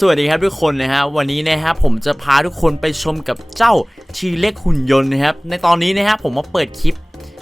สวัสดีครับทุกคนนะฮะวันนี้นะครับผมจะพาทุกคนไปชมกับเจ้าทีเล็กหุ่นยนต์นะครับในตอนนี้นะฮะผมมาเปิดคลิป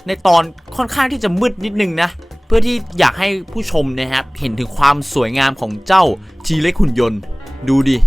ในตอนค่อนข้างที่จะมืดนิดนึงนะเพื่อที่อยากให้ผู้ชมนะครับเห็นถึงความสวยงามของเจ้าทีเล็กหุ่นยนต์ ดูดิ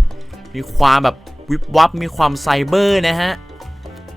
มีความแบบวิบวับมีความไซเบอร์นะฮะ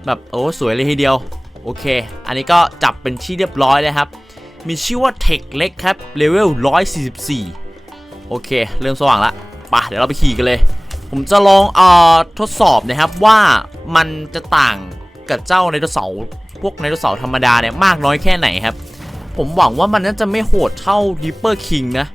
แบบโอ้สวยเลยทีเดียวโอเค อันนี้ก็จับเป็นที่เรียบร้อยแล้วครับ มีชื่อว่าเทคเล็กครับเลเวล144 โอเค เริ่มสว่างละ ปะเดี๋ยวเราไปขี่กันเลย ผมจะลองเอ่อทดสอบนะครับว่ามันจะต่างกับเจ้าไดโนเสาร์พวกไดโนเสาร์ธรรมดาเนี่ยมากน้อยแค่ไหนครับ ผมหวังว่ามันน่าจะไม่โหดเท่า Reaper King นะ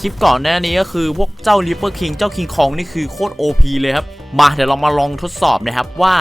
คลิปก่อนหน้านี้ก็คือพวกเจ้า Reaper King เจ้า King Kong นี่คือโคตร OP เลยครับ มาเดี๋ยวเรามาลองทดสอบนะครับว่า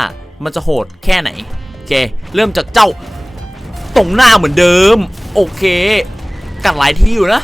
มันจะโหดแค่ไหนโอเค เริ่มจากเจ้าตรงหน้าเหมือนเดิม โอเคกัดหลายที่อยู่นะ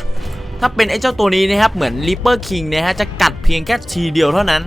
ถ้าเป็นไอ้เจ้าตัวนี้นะครับเหมือน Reaper King นะฮะจะกัดเพียงแค่ทีเดียวเท่านั้น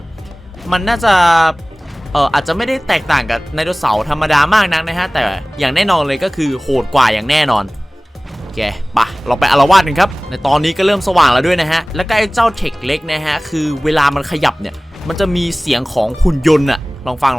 มันน่าจะเอออาจจะไม่ได้แตกต่างกับไดโนเสาร์ธรรมดามากนักนะฮะแต่อย่างแน่นอนเลยก็คือโหดกว่าอย่างแน่นอนโอเคปะเราไปอารวาสกันครับในตอนนี้ก็เริ่มสว่างแล้วด้วยนะฮะแล้วก็ไอ้เจ้าเทคเล็กนะฮะคือเวลามันขยับเนี่ยมันจะมีเสียงของหุ่นยนต์อะลองฟัง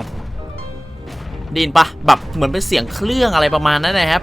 ไดยินปะแบบเหมือนเป็นเสียงเครื่องอะไรประมาณนั้นนะครับ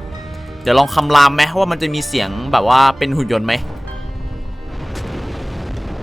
เดี๋ยวลองคำรามไหมว่ามันจะมีเสียงแบบว่าเป็นหุ่นยนต์ไหม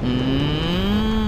อื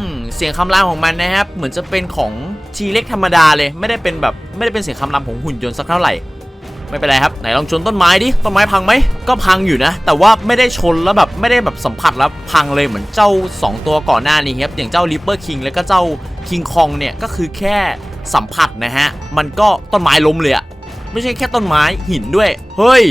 มเสียงคำรามของมันนะครับ เหมือนจะเป็นของทีเล็กธรรมดาเลย ไม่ได้เป็นแบบไม่ได้เป็นเสียงคำรามของหุ่นยนต์สักเท่าไหร่ ไม่เป็นไรครับ ไหนลองชนต้นไม้ดิ ต้นไม้พังไหม ก็พังอยู่นะ แต่ว่าไม่ได้ชนแล้วแบบไม่ได้แบบสัมผัสแล้วพังเลยเหมือนเจ้า 2 ตัวก่อนหน้านี้ครับ อย่างเจ้า Reaper King แล้วก็เจ้า King Kong เนี่ยก็คือแค่สัมผัสนะฮะ มันก็ต้นไม้ล้มเลยอะไม่ใช่แค่ต้นไม้หินด้วย เฮ้ย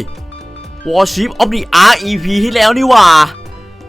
Warship of the Ark EP ที่แล้วนี่ว่า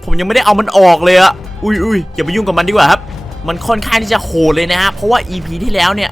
ผมยังไม่ได้เอามันออกเลยอะ อุ้ยอุ้ยอย่าไปยุ่งกับมันดีกว่าครับ มันค่อนข้างที่จะโหดเลยนะฮะ เพราะว่า EP ที่แล้วเนี่ย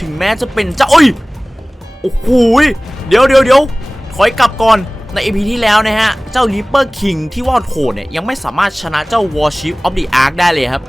ถึงแม้จะเป็นเจ้าโอ้ย โอ้โหยเดี๋ยวเดี๋ยวเดี๋ยวถอยกลับก่อน ใน EP ที่แล้วนะฮะ เจ้า Reaper King ที่ว่าโหดเนี่ยยังไม่สามารถชนะเจ้า Warship of the Ark ได้เลยครับ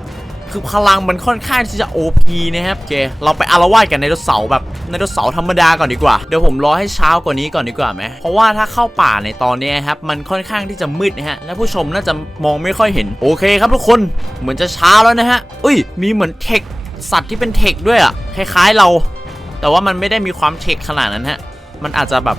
คือพลังมันค่อนข้างที่จะ OP นะครับโอเค เราไปอารวาสกันในรถเสาแบบในรถเสาธรรมดาก่อนดีกว่า เดี๋ยวผมรอให้เช้ากว่านี้ก่อนดีกว่าไหมเพราะว่าถ้าเข้าป่าในตอนนี้ครับมันค่อนข้างที่จะมืดนะฮะและผู้ชมน่าจะมองไม่ค่อยเห็นโอเคครับทุกคนเหมือนจะเช้าแล้วนะฮะอุ้ย มีเหมือนเทคสัตว์ที่เป็นเทคด้วยอะคล้ายๆเรา แต่ว่ามันไม่ได้มีความเทคขนาดนั้นฮะมันอาจจะแบบ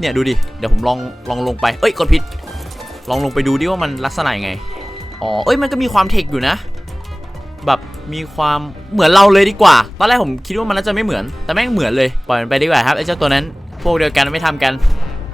เนี่ยดูดิเดี๋ยวผมลองลองลงไปเอ้ยกดผิดลองลงไปดูดิว่ามันลักษณะยังไงอ๋อเอ้ยมันก็มีความเทคอยู่นะ แบบมีความเหมือนเราเลยดีกว่า ตอนแรกผมคิดว่ามันน่าจะไม่เหมือน แต่แม่งเหมือนเลย ปล่อยมันไปดีกว่าครับไอ้เจ้าตัวนั้น พวกเดียวกันไม่ทำกัน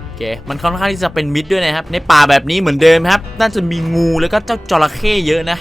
โอเค มันค่อนข้างที่จะเป็นมิดด้วยนะครับ ในป่าแบบนี้เหมือนเดิมครับ น่าจะมีงูแล้วก็เจ้าจระเข้เยอะนะ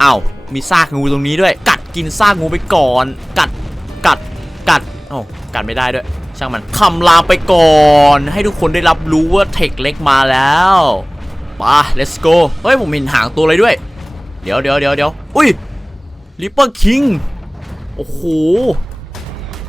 เอ้ามีซากงูตรงนี้ด้วย กัดกินซากงูไปก่อน กัด กัด กัดโอ้กัดไม่ได้ด้วย ช่างมันคำลามไปก่อน ให้ทุกคนได้รับรู้ว่าเทคเล็กมาแล้วมา let's go เฮ้ยผมเห็นหางตัวอะไรด้วย เดี๋ยวเดี๋ยวเดี๋ยวเดี๋ยวอุ้ย ริปเปอร์คิงโอ้โห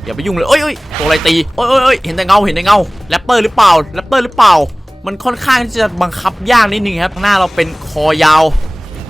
อย่าไปยุ่งเลยเอ้ยเอ้ยตัวอะไรตีเอ้ยเอ้ยเอ้ยเห็นแต่เงาเห็นแต่เงาแรปเปอร์หรือเปล่าแรปเปอร์หรือเปล่า มันค่อนข้างที่จะบังคับยากนิดนึงครับหน้าเราเป็นคอยาว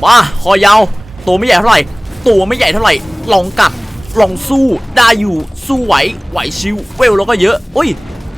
มาคอยาว ตัวไม่ใหญ่เท่าไหร่ ตัวไม่ใหญ่เท่าไหร่ ลองกัดลองสู้ได้อยู่สู้ไหวไหวชิวเวลแล้วก็เยอะโอ้ย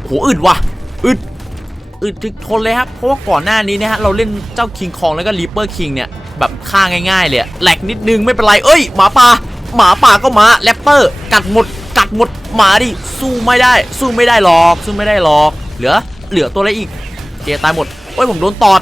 โหอึดว่ะอึดอึดถึกทนเลยครับเพราะว่าก่อนหน้านี้นะฮะเราเล่นเจ้าคิงคองแล้วก็รีเปอร์คิงเนี่ย แบบฆ่าง่ายๆเลยอะแหลกนิดนึงไม่เป็นไรเอ้ยหมาป่าหมาป่าก็มาแรปเปอร์ กัดหมดกัดหมดหมาดิสู้ไม่ได้ สู้ไม่ได้หรอกสู้ไม่ได้หรอก เหลือเหลือตัวอะไรอีกเจตายหมดโอ้ยผมโดนตอด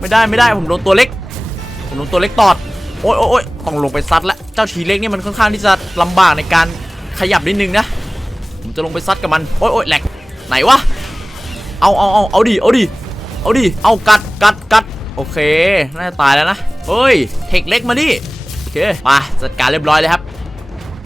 ไม่ได้ไม่ได้ผมโดนตัวเล็ก ผมโดนตัวเล็กตอดโอ้ยโอ้ยโอ้ยต้องลงไปซัดล้วเจ้าทีเล็กนี่มันค่อนข้างที่จะลำบากในการขยับนิดนึงนะผมจะลงไปซัดกับมันโอ้ยโอ้ยแหลกไหนวะเอาเอาเอาเอาดิเอาดิเอาดิเอากัดกัดกัดโอเคน่าจะตายแล้วนะ เฮ้ย เทคเล็กมาดิ โอเค มาจัดการเรียบร้อยเลยครับ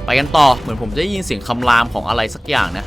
ไปกันต่อ เหมือนผมจะได้ยินเสียงคำรามของอะไรสักอย่างนะ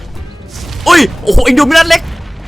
อุ้ย โอ้โหอินโดมินัสเล็ก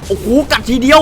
โอ้โห กัดทีเดียว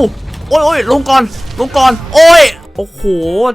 โอ้ยโอ้ยลงก่อน ลงก่อน โอ้ย โอ้โห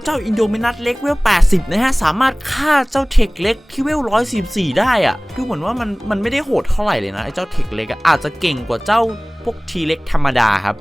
เจ้าอินโดมินัสเล็กเวล 80 นะฮะ สามารถฆ่าเจ้าเทคเล็กที่เวล114ได้อะดูเหมือนว่ามันมันไม่ได้โหดเท่าไหร่เลยนะไอ้เจ้าเทคเล็กอะอาจจะเก่งกว่าเจ้าพวกทีเล็กธรรมดาครับ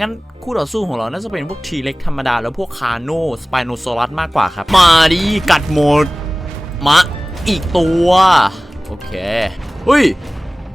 งั้นคู่ต่อสู้ของเราน่าจะเป็นพวกทีเล็กธรรมดา แล้วพวกคาโนสไปโนซอรัสมากกว่าครับ มาดิกัดหมดมาอีกตัว โอเคเฮ้ย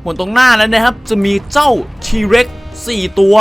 หมดตรงหน้าแล้วนะครับ จะมีเจ้าทีเร็ก4ตัว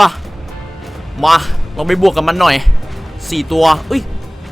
มาเราไปบวกกับมันหน่อย4ตัวเอ้ย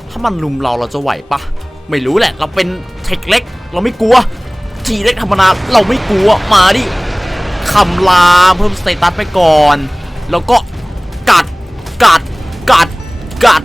ถ้ามันลุมเราเราจะไหวปะไม่รู้แหละ เราเป็นเทคเล็ก เราไม่กลัวทีเล็กธรรมดาเราไม่กลัวมาดิคำรามเพิ่มสเตตัสไปก่อน แล้วก็ กัดกัดกัด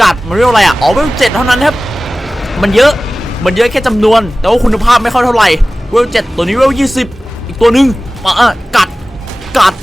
กัดมันเรียกว่าอะไรอะอ๋อเวลเจ็ดเท่านั้นครับมันเยอะมันเยอะแค่จำนวน แต่ว่าคุณภาพไม่ค่อยเท่าไหร่เวลเจ็ดตัวนี้เวลยี่สิบอีกตัวหนึ่งมาอะกัดกัด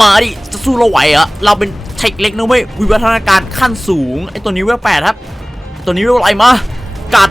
มาดิจะสู้เราไหวเหรอเราเป็นเทคเล็กนะเว้ยวิวัฒนาการขั้นสูงไอตัวนี้เวลแปดครับ ตัวนี้เวลอะไรมากัด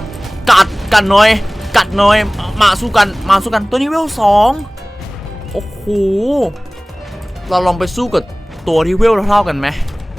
กัดกัดหน่อย กัดหน่อยมาสู้กันมาสู้กันตัวนี้เวลสองโอ้โหเราลองไปสู้กับตัวที่เวลเท่าๆกันไหม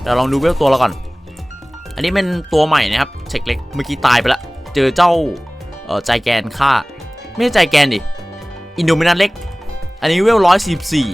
เดี๋ยวลองดูเวลตัวเราก่อน อันนี้เป็นตัวใหม่นะครับเช็คเล็กเมื่อกี้ตายไปล้วเจอเจ้าเอ่อใจแกนฆ่า ไม่ใช่ใจแกนดิอินโดมินันเล็ก อันนี้เวลร้อยสี่สี่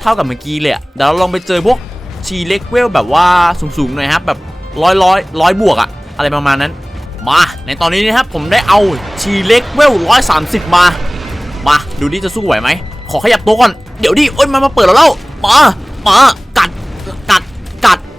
เท่ากับเมื่อกี้เลยเดี๋ยวเราลองไปเจอพวกชีเล็กเวลแบบว่าสูงๆหน่อยครับแบบร้อยร้อยร้อยบวกอะอะไรประมาณนั้นมาในตอนนี้นะครับผมได้เอาชีเล็กเวลร้อยสามสิบมา มาดูดิจะสู้ไหวไหมขอขยับตัวก่อน เดี๋ยวดิโอ้ยมันมาเปิดเราแล้วมามา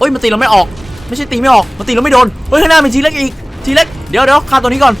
อ้ยมันตีเราไม่ออก ไม่ใช่ตีไม่ออกมันตีเราไม่โดนเฮ้ยข้างหน้าเป็นทีเล็กอีกทีเล็กเดี๋ยวเดี๋ยวฆ่าตัวนี้ก่อน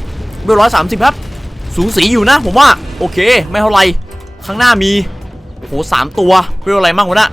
เวลร้อยสามสิบครับ สูงสีอยู่นะ ผมว่าโอเค ไม่เท่าไรข้างหน้ามีโอ้โหสามตัวเวลอะไรมั่งวะนะ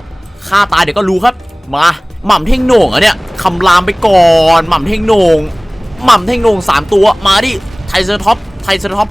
ฆ่าตายเดี๋ยวก็รู้ครับ มาหม่ำเท่งโหน่งอะเนี่ยคำรามไปก่อนหม่ำเท่งโหน่งหม่ำเท่งโหน่งสามตัวมาดิไทเซอร์ท็อปไทเซอร์ท็อป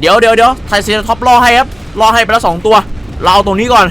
เดี๋ยวเดี๋ยวเดี๋ยวไทเซอร์ท็อปรอให้ครับรอให้ไปแล้วสองตัว เราเอาตรงนี้ก่อน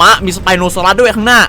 มามีสไปโนซอรัสด้วยข้างหน้า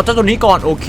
เอาเจ้าตัวนี้ก่อนโอเค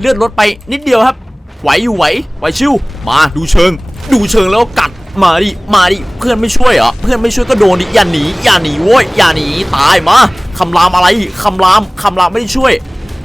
เลือดลดไปนิดเดียวครับ ไหวอยู่ไหวไหวชิวมาดูเชิง ดูเชิงแล้วกัดมาดิมาดิเพื่อนไม่ช่วยเหรอเพื่อนไม่ช่วยก็โดนดิอย่าหนีอย่าหนีโว้ยอย่าหนีตายมาคำรามอะไรคำรามคำรามไม่ได้ช่วย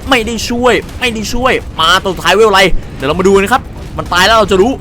ไม่ได้ช่วย ไม่ได้ช่วย มาตัวท้ายเวลอะไรเดี๋ยวเรามาดูนะครับ มันตายแล้วเราจะรู้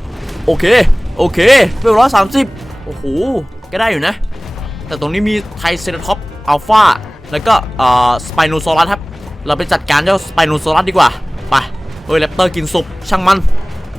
โอเค โอเคเวลร้อยสามสิบโอ้โหก็ได้อยู่นะ แต่ตรงนี้มีไทเซราท็อปอัลฟาแล้วก็อ่อสไปโนซอรัสครับ เราไปจัดการเจ้าสไปโนซอรัสดีกว่า ไปเฮ้ยแรปเตอร์กินศพช่างมัน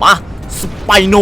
มาสไปโน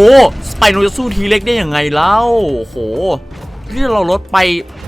สไปโนจะสู้ทีเล็กได้ยังไงแล้วโอ้โหที่เราลดไป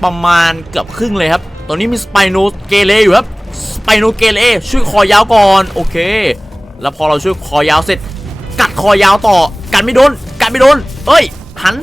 ประมาณเกือบครึ่งเลยครับ ตอนนี้มีสไปโนเกเรอยู่ครับ สไปโนเกเรช่วยคอยาวก่อน โอเค แล้วพอเราช่วยคอยาวเสร็จ กัดคอยาวต่อ กันไม่โดน กันไม่โดน เอ้ย หัน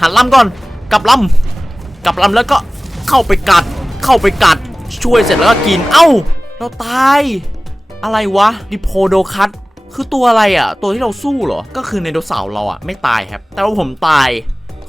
หันลำก่อน กลับลำกลับลำแล้วก็เข้าไปกัด เข้าไปกัด ช่วยเสร็จแล้วก็กิน เอ้า เราตาย อะไรวะดิโพโดคัตคือตัวอะไรอะ ตัวที่เราสู้เหรอ ก็คือไดโนเสาร์เราอะไม่ตายครับ แต่ว่าผมตาย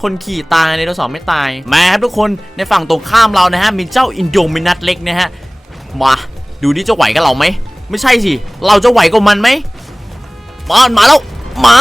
คนขี่ตายไดโนเสาร์ไม่ตาย มาครับทุกคนในฝั่งตรงข้ามเรานะฮะ มีเจ้าอินโดมินัสเล็กนะฮะ มาดูดิจะไหวกับเราไหม ไม่ใช่สิ เราจะไหวกับมันไหมมามาแล้วมา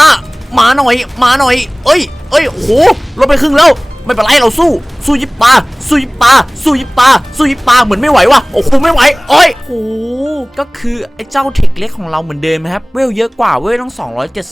มาหน่อยมาหน่อย เอ้ยเอ้ยโอ้โหลดไปครึ่งแล้ว ไม่เป็นไรเราสู้ สู้ยิบตาสู้ยิบตาสู้ยิบตาสู้ยิบตาเหมือนไม่ไหวว่ะโอ้โหไม่ไหวโอ้ยโอ้ก็คือไอ้เจ้าเทคเล็กของเราเหมือนเดิมนะครับเวลเยอะกว่าเวลต้อง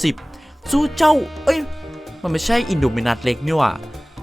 270 สู้เจ้า เอ้ยมันไม่ใช่อินโดมินัสเล็กนี่ว่า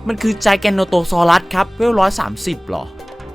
มันคือไจแกนโนโตซอรัสครับเวล130หรอ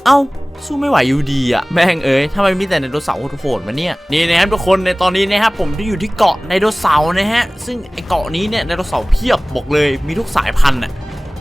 เอ้าสู้ไม่ไหวอยู่ดีอะแม่งเอ้ยทำไมมีแต่ไดโนเสาร์โหดๆมาเนี่ยนี่นะครับทุกคนในตอนนี้นะครับผมที่อยู่ที่เกาะไดโนเสาร์นะฮะซึ่งไอเกาะนี้เนี่ยไดโนเสาร์เพียบบอกเลยมีทุกสายพันธุ์น่ะ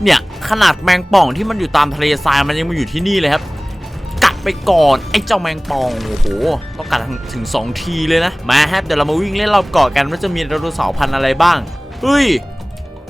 เนี่ยขนาดแมงป่องที่มันอยู่ตามทะเลทรายมันยังมาอยู่ที่นี่เลยครับ กัดไปก่อนไอ้เจ้าแมงป่องโอ้โหต้องกัดถึงถึงสองทีเลยนะมาครับเดี๋ยวเรามาวิ่งเล่นรอบเกาะกันว่าจะมีไดโนเสาร์พันธุ์อะไรบ้างเฮ้ย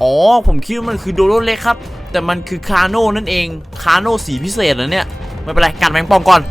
อ๋อผมคิดว่ามันคือโดโรเล็กครับ แต่มันคือคาโน่นั่นเองคาโน่สีพิเศษเหรอเนี่ยไม่เป็นไรกัดแมงป่องก่อน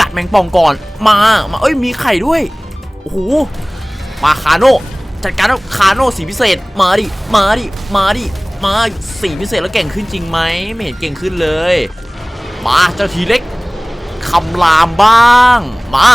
กัดแมงป่องก่อน มามาเอ้ยมีไข่ด้วยโอ้โหมาคาโน่จัดการแล้วคาโน่สีพิเศษ มาดิ มาดิ มาดิ มาสีพิเศษแล้วเก่งขึ้นจริงไหมไม่เห็นเก่งขึ้นเลย มาเจ้าทีเล็กคำรามบ้าง มา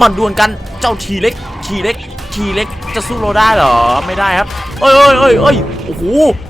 มาดวลกันเจ้าทีเล็ก ทีเล็ก ทีเล็กจะสู้เราได้เหรอไม่ได้ครับเอ้ยเอ้ยเอ้ยเอ้ยโอ้โห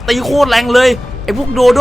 ตีโคตรแรงเลยไอ้พวกโดโด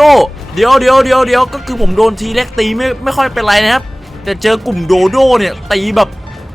เดี๋ยวเดี๋ยวเดี๋ยวเดี๋ยวก็คือผมโดนทีเล็กตีไม่ไม่ค่อยเป็นไรนะครับ แต่เจอกลุ่มโดโดเนี่ยตีแบบ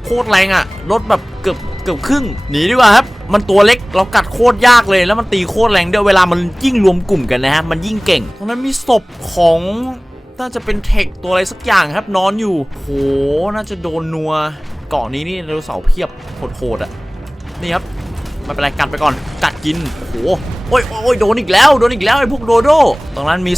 โคตรแรงอะลดแบบเกือบ กือบครึ่งหนีดีกว่าครับมันตัวเล็กเรากัดโคตรยากเลยแล้วมันตีโคตรแรงด้วยเวลามันยิ่งรวมกลุ่มกันนะฮะมันยิ่งเก่งตรงนั้นมีศพของน่าจะเป็นเทคตัวอะไรสักอย่างครับนอนอยู่โหน่าจะโดนนัวเกาะนี้นี่ไดโนเสาร์เพียบโหดๆอะนี่ครับไม่เป็นไรกัดไปก่อนกัดกินโอ้โหโอ้ยโอ้ยโดนอีกแล้วโดนอีกแล้วไอ้พวกโดโดตรงนั้นมี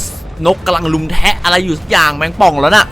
นกกำลังลุมแทะอะไรอยู่สักอย่างแมงป่องแล้วน่ะ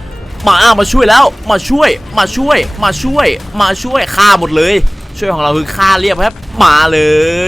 มามาช่วยแล้วมาช่วยมาช่วย มาช่วย มาช่วยฆ่าหมดเลย ช่วยของเราคือฆ่าเรียบครับ มาเล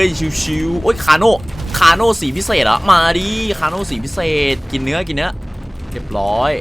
ยชิวๆโอ้ยคาโน่คาโน่สีพิเศษเหรอมาดิคาโน่สีพิเศษ กินเนื้อกินเนื้อเรียบร้อย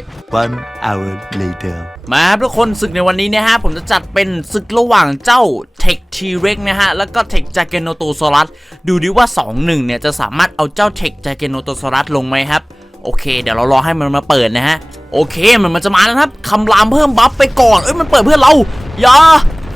One hour later. มาครับทุกคนศึกในวันนี้นะฮะ ผมจะจัดเป็นศึกระหว่างเจ้าเทคทีเร็กนะฮะ แล้วก็เทคจากเกโนโตซอรัสดูดิว่า 2-1 เนี่ย จะสามารถเอาเจ้าเทคจากเกโนโตซอรัสลงไหมครับ โอเค เดี๋ยวเรารอให้มันมาเปิดนะฮะ โอเค มันมันจะมาแล้วนะครับคำรามเพิ่มบัฟไปก่อน เอ้ยมันเปิดเพื่อนเราอย่า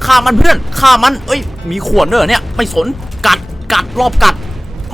ฆ่ามันเพื่อนฆ่ามัน เอ้ย มีขวดเหรอเนี่ยไม่สนกัดกัดรอบกัด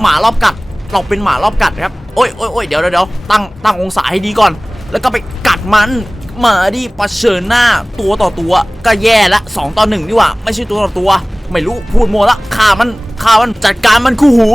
หมารอบกัด เราเป็นหมารอบกัดครับโอ้ยโอ้ยโอ้ยเดี๋ยวเดี๋ยวตั้งตั้งองศาให้ดีก่อน แล้วก็ไปกัดมันมาดิปเชิญหน้าตัวต่อตัว ก็แย่ละสองต่อหนึ่งนี่หว่า ไม่ใช่ตัวต่อตัว ไม่รู้พูดมัวละฆ่ามันฆ่ามันจัดการมันคู่หู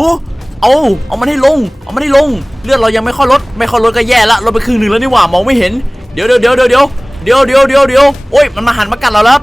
เอาเอามันให้ลง เอามันให้ลง เลือดเรายังไม่ค่อยลด ไม่ค่อยลดก็แย่ละลดไปครึ่งหนึ่งแล้วนี่หว่ามองไม่เห็นเดี๋ยวเดี๋ยวเดี๋ยวเดี๋ยวเดี๋ยวเดี๋ยวเดี๋ยวเดี๋ยวเดี๋ยวโอ้ยมันมาหันมากัดเราแล้ว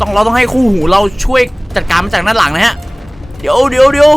ต้องเราต้องให้คู่หูเราช่วยจัดการมันจากด้านหลังนะฮะ เดี๋ยวเดี๋ยวเดี๋ยว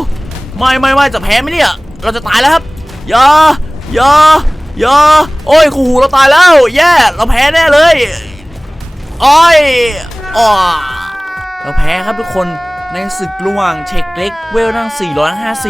ไม่ไม่ไม่จะแพ้ไหมเนี่ย เราจะตายแล้วครับอย่าอย่าอย่าโอ้ยคู่หูเราตายแล้ว แย่เราแพ้แน่เลยโอ้ยอ๋อเราแพ้ครับทุกคนในศึกระหว่างเทคเล็กเวลนั่ง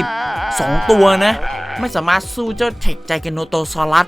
450 2 ตัวนะ ไม่สามารถสู้เจ้าเทคใจเกโนโตซอรัส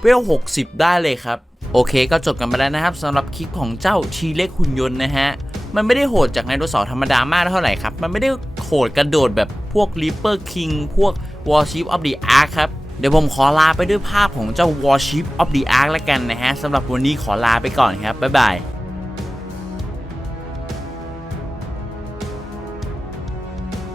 เวล 60 ได้เลยครับ โอเคก็จบกันไปแล้วนะครับสำหรับคลิปของเจ้าชีเล็กหุ่นยนต์นะฮะ มันไม่ได้โหดจากไดโนเสาร์ธรรมดามากเท่าไหร่ครับ มันไม่ได้โหดกระโดดแบบพวก Reaper King พวก Warship of the Ark ครับ เดี๋ยวผมขอลาไปด้วยภาพของเจ้า Warship of the Ark แล้วกันนะฮะสำหรับวันนี้ขอลาไปก่อนครับ บ๊ายบาย